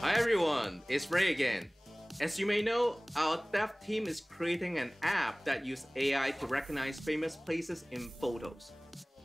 Hi everyone, it's Ray again. As you may know, our dev team is creating an app that uses AI to recognize famous places in photos.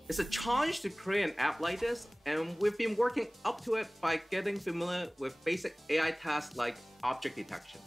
It's a challenge to create an app like this, and we've been working up to it by getting familiar with basic AI tasks like object detection.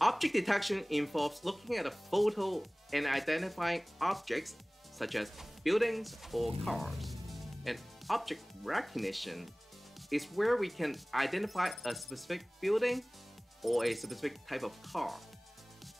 Object detection involves looking at a photo and identifying objects such as buildings or cars. And object recognition is where we can identify a specific building or a specific type of car.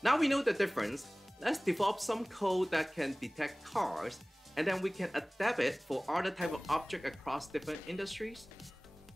Now we know the difference, let's develop some code that can detect cars and then we can adapt it for other type of object across different industries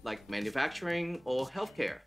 like manufacturing or healthcare.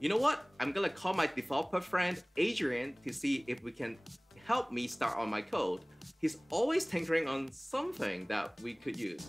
You know what? I'm gonna call my developer friend Adrian to see if we can help me start on my code. He's always tinkering on something that we could use.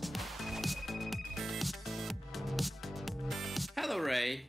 Hello, Ray.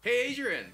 Hey Adrian,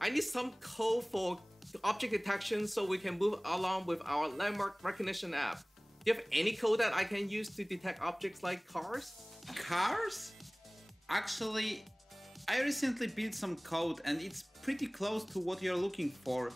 I need some code for object detection so we can move along with our landmark recognition app. Do you have any code that I can use to detect objects like cars? Cars? Actually, I recently built some code and it's pretty close to what you're looking for.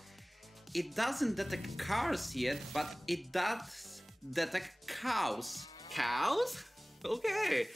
It doesn't detect cars yet, but it does detect cows. Cows? Okay.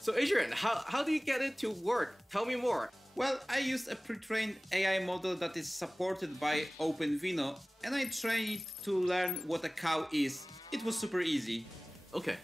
So Adrian, how, how do you get it to work? Tell me more. Well, I used a pre-trained AI model that is supported by OpenVINO and I trained it to learn what a cow is. It was super easy. Okay.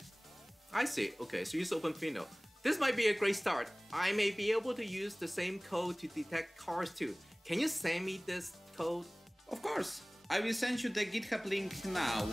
I see. Okay, so use OpenVINO. This might be a great start. I may be able to use the same code to detect cars too. Can you send me this code? Of course. I will send you the GitHub link now.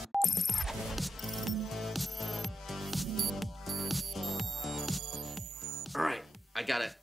Alright, I got it.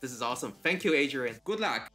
This is awesome. Thank you, Adrian. Good luck.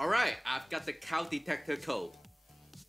Alright, I've got the cow detector code.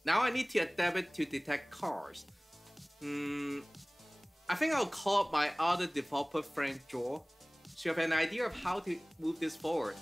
Now I need to adapt it to detect cars. Hmm, I think I'll call up my other developer friend Joel. She have an idea of how to move this forward.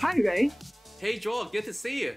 Hi, Ray. Hey Joel, good to see you.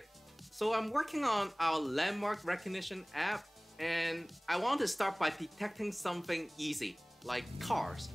So I'm working on our landmark recognition app and I want to start by detecting something easy, like cars.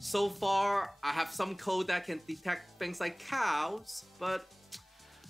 So far, I have some code that can detect things like cows, but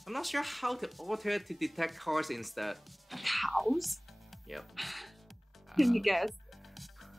I'm not sure how to alter it to detect cars instead. Cows? Yep. Can you guess?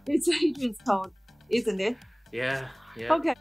It's Adrian's code, isn't it? Yeah, yeah. Okay.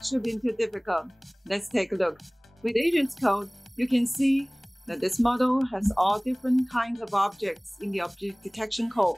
Should be too difficult. Let's take a look. With Adrian's code, you can see that this model has all different kinds of objects in the object detection code.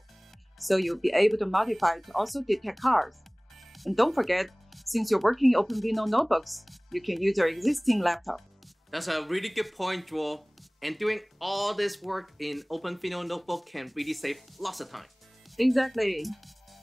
So you'll be able to modify to also detect cars. And don't forget, since you're working in OpenVINO notebooks, you can use your existing laptop. That's a really good point, Joel. And doing all this work in OpenVINO Notebook can really save lots of time. Exactly.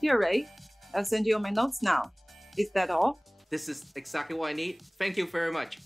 Here, Ray, I'll send you my notes now. Is that all? This is exactly what I need. Thank you very much.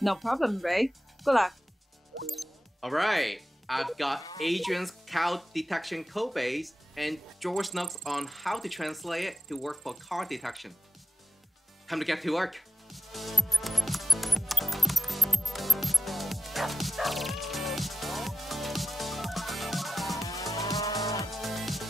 No problem, Ray. Good luck. Alright, I've got Adrian's cow detection code base and George notes on how to translate it to work for car detection. Time to get to work.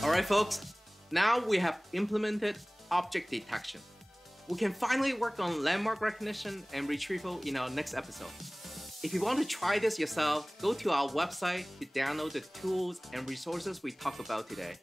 Alright folks, now we have implemented object detection. We can finally work on landmark recognition and retrieval in our next episode. If you want to try this yourself, go to our website to download the tools and resources we talked about today.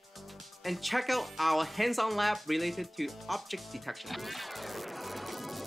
And check out our hands-on lab related to object detection.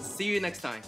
See you next time.